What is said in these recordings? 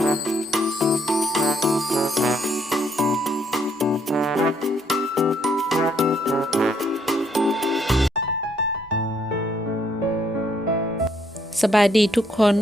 สบายดีทุกคน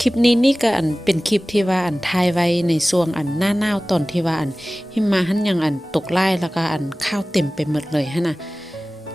คลิปนี้นี่ก็อันเป็นคลิปที่ว่าอันถ่ายไว้ในช่วงอันหน้าหนาวตอนที่ว่าอันหิมะหันยังอันตกไล่แล้วก็อันข้าวเต็มไปหมดเลยฮะนะ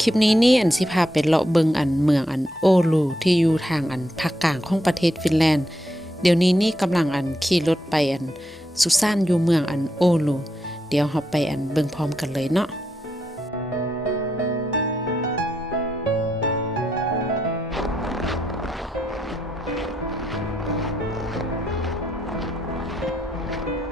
คลิปนี้นี่อันสิพาไปเลาะเบิงอันเมืองอันโอลูที่อยู่ทางอันภาคกลางของประเทศฟินแลนด์ เดี๋ยวนี้นี่กำลังอันขี่รถไปอันสุสานอยู่เมืองอันโอลูเดี๋ยวเราไปอันเบิงพร้อมกันเลยเนาะ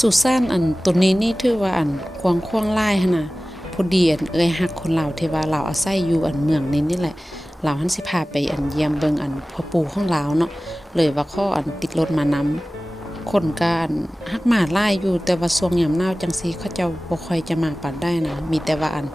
สุสานอันตัวนี้นี่ถือว่าอันกวางขวางหลายหั่นน่ะ พอดีอันเอ้ยฮักคนลาวที่ว่าลาวอาศัยอยู่อันเมืองนี้นี่แหละลาวหันสิพาไปอันเยี่ยมเบิงอันพ่อปู่ของลาวเนาะเลยว่าข้ออันติดรถมานำคนกันฮักหมาหลายอยู่แต่ว่าช่วงยามหนาวจังซีเขาจ้าบ่ค่อยจะมาปานได้นะมีแต่ว่าอัน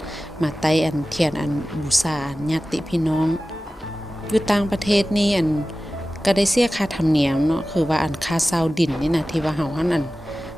มาไตอันเทียนอันบูชาอันญาติพี่น้อง อยู่ต่างประเทศนี่อันก็ได้เสียค่าธรรมเนียมเนาะคือว่าอันค่าเช่าดินนี่นะที่ว่าเฮาหันอัน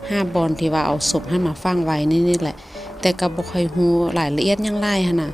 ห้าบอลที่ว่าเอาศพให้มาฟังไว้นี่นี่แหละ แต่ก็บ่ค่อยฮู้รายละเอียดยังหลายหั่นน่ะ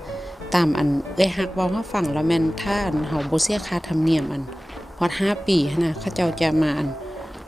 ตามอันเอ้ยฮักเว้าให้ฟังแล้วแม่นถ้าอันเฮาบ่เสียค่าธรรมเนียมอันฮอด5ปีหั่นน่ะเขาเจ้าจะมาอัน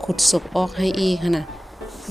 ขุดศพออกให้อีกหั่นน่ะ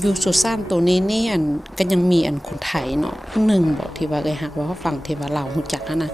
อยู่สุสานตัวนี้นี่อันก็ยังมีอันคนไทยเนาะผู้หนึ่งบอกที่ว่าเอ้ยฮักว้าให้ฟังที่ว่าเราฮู้จักหั่นน่ะ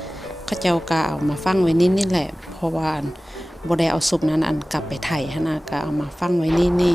เขาเจ้าก็เอามาฟังไว้นี่นี่แหละ เพราะว่าอันบ่ได้เอาศพนั้นอันกลับไปไทยหั่นน่ะก็เอามาฟังไว้นี่นี่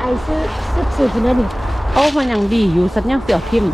ไอซื้อซื้อซื้อขึ้นแล้วนี่โอ้มันยังดีอยู่สัญญาณเสียวทิม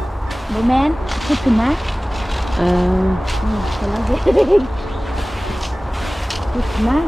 โมแมนขึ้นขึ้นนะเออนี่กำลังเด็กขึ้นขึ้นนะ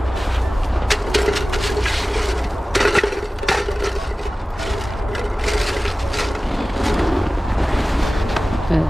เออ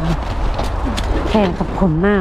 แข่งกับคนหนา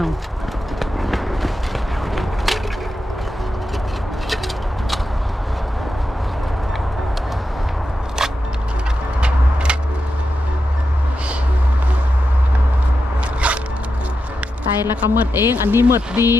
ใจแล้วก็หมดเอง อันนี้หมดดี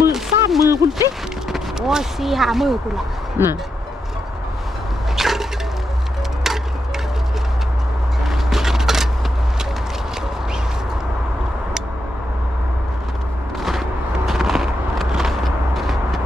มือซ้ำมือคุณติ๊กโอ้สี่หามือกูละน่ะ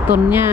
ต้นหญ้า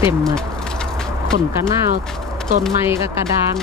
เต็มหมดผลกระนาวต้นไม้ก็กระดาง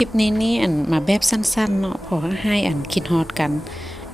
คลิปนี้นี่อันมาแบบสั้นๆเนาะเพอให้อันคิดฮอดกัน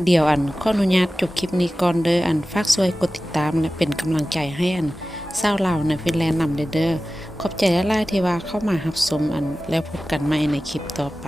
เดี๋ยวอันขออนุญาตจบคลิปนี้ก่อนเด้ออันฝากช่วยกดติดตามและเป็นกำลังใจให้อันเศร้าเลาในฟินแลนด์นำเด้อเด้อขอบใจและไลทีว่าเข้ามารับชมอันแล้วพบกันใหม่ในคลิปต่อไป